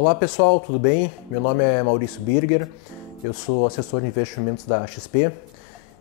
Olá pessoal, tudo bem? Meu nome é Maurício Birger, eu sou assessor de investimentos da XP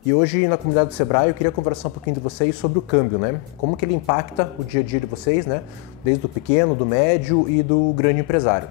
e hoje na comunidade do Sebrae eu queria conversar um pouquinho de vocês sobre o câmbio, né? Como que ele impacta o dia a dia de vocês, né? Desde o pequeno, do médio e do grande empresário.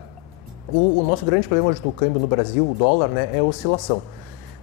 O, o nosso grande problema hoje do câmbio no Brasil, o dólar, né, é a oscilação.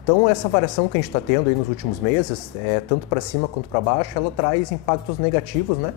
Então essa variação que a gente está tendo aí nos últimos meses, é, tanto para cima quanto para baixo, ela traz impactos negativos, né?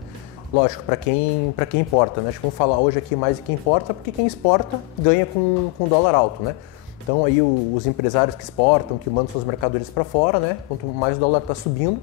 Lógico, para quem, quem importa, né? Acho que vamos falar hoje aqui mais de quem importa, porque quem exporta ganha com, com dólar alto, né? Então aí o, os empresários que exportam, que mandam suas mercadorias para fora, né? Quanto mais o dólar está subindo,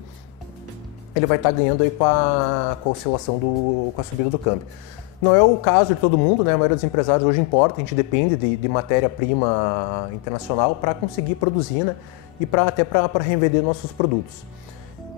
ele vai estar tá ganhando aí com a, com a oscilação do, com a subida do câmbio. Não é o caso de todo mundo, né? A maioria dos empresários hoje importa, a gente depende de, de matéria-prima internacional para conseguir produzir, né? E para até para revender nossos produtos.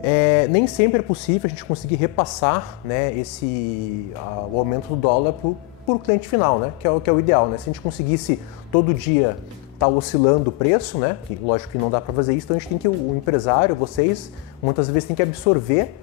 É, nem sempre é possível a gente conseguir repassar né, esse, a, o aumento do dólar para o cliente final, né, que, é o, que é o ideal. Né? Se a gente conseguisse todo dia estar tá oscilando o preço, né, que lógico que não dá para fazer isso, então a gente tem que, o empresário, vocês, muitas vezes tem que absorver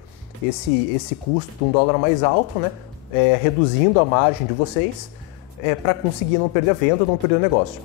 esse, esse custo de um dólar mais alto, né, é, reduzindo a margem de vocês é, para conseguir não perder a venda, não perder o negócio.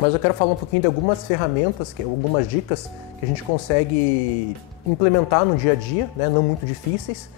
Mas eu quero falar um pouquinho de algumas ferramentas, algumas dicas que a gente consegue implementar no dia a dia, né, não muito difíceis,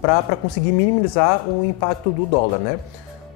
para conseguir minimizar o impacto do dólar. Né?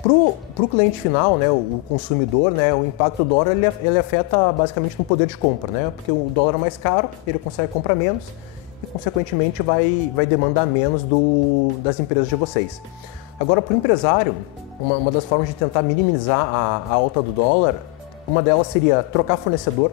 Para o cliente final, né, o consumidor, né, o impacto do dólar ele, ele afeta basicamente no poder de compra, né? porque o dólar é mais caro, ele consegue comprar menos e, consequentemente, vai, vai demandar menos do, das empresas de vocês. Agora, para o empresário, uma, uma, das formas de tentar minimizar a, a alta do dólar, uma delas seria trocar fornecedor.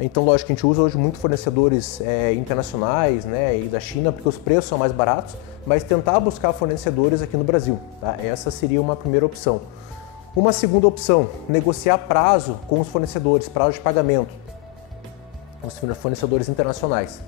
Então, lógico que a gente usa hoje muito fornecedores é, internacionais né, e da China, porque os preços são mais baratos, mas tentar buscar fornecedores aqui no Brasil. Tá? Essa seria uma primeira opção. Uma segunda opção, negociar prazo com os fornecedores, prazo de pagamento, os fornecedores internacionais.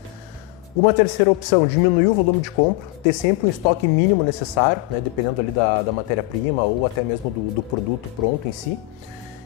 Uma terceira opção, diminuir o volume de compra, ter sempre um estoque mínimo necessário, né, dependendo ali da, da matéria-prima ou até mesmo do, do produto pronto em si.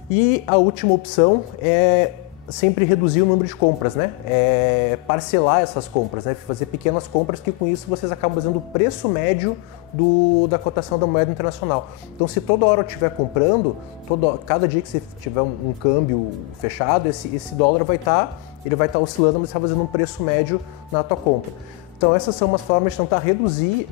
E a última opção é sempre reduzir o número de compras, né? É parcelar essas compras, né? Fazer pequenas compras que com isso vocês acabam fazendo o preço médio do, da cotação da moeda internacional. Então, se toda hora eu estiver comprando, todo, cada dia que você tiver um, um câmbio fechado, esse, esse dólar vai estar, tá, ele vai estar tá oscilando, mas está fazendo um preço médio na tua compra. Então, essas são umas formas de tentar reduzir,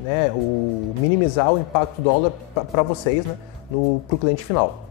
né, o minimizar o impacto do dólar para vocês, né, para o cliente final.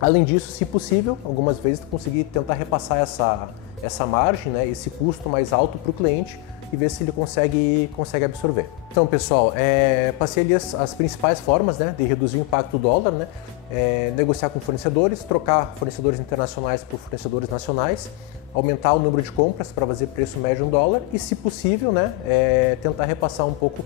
Além disso, se possível, algumas vezes conseguir tentar repassar essa, essa margem, né, esse custo mais alto para o cliente e ver se ele consegue, consegue absorver. Então, pessoal, é, passei ali as, as, principais formas né, de reduzir o impacto do dólar, né, é, negociar com fornecedores, trocar fornecedores internacionais por fornecedores nacionais, aumentar o número de compras para fazer preço médio em dólar e, se possível, né, é, tentar repassar um pouco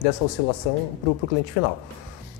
dessa oscilação para o cliente final.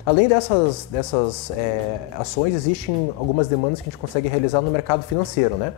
Além dessas, dessas é, ações, existem algumas demandas que a gente consegue realizar no mercado financeiro, né?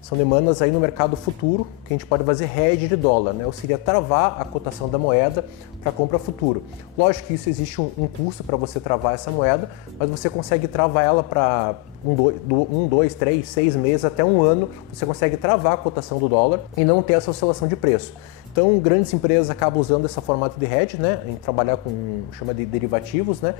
São demandas aí no mercado futuro, que a gente pode fazer hedge de dólar, né? Ou seria travar a cotação da moeda para compra futuro. Lógico que isso existe um, um custo para você travar essa moeda, mas você consegue travar ela para um, dois, um, dois, três, seis meses, até um ano, você consegue travar a cotação do dólar e não ter essa oscilação de preço. Então, grandes empresas acabam usando esse formato de hedge, né, em trabalhar com chama de derivativos, né,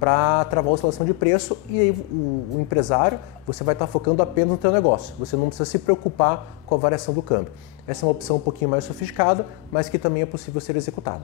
para travar a oscilação de preço e aí o, o, empresário, você vai estar focando apenas no teu negócio. Você não precisa se preocupar com a variação do câmbio. Essa é uma opção um pouquinho mais sofisticada, mas que também é possível ser executada.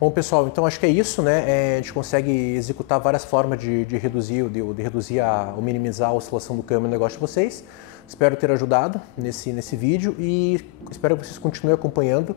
Bom, pessoal, então acho que é isso, né? É, a gente consegue executar várias formas de, de reduzir, de, de, reduzir a, ou minimizar a oscilação do câmbio no negócio de vocês. Espero ter ajudado nesse, nesse vídeo e espero que vocês continuem acompanhando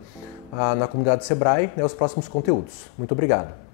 ah, na comunidade Sebrae né, os próximos conteúdos. Muito obrigado.